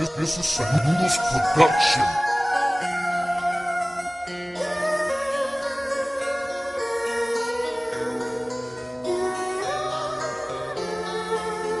This, this is some Noodles production.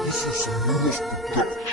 This is some Noodles production.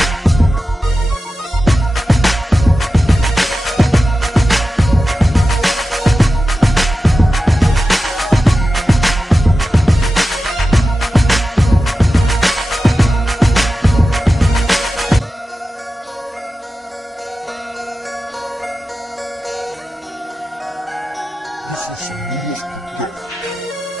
This is some Noodles production.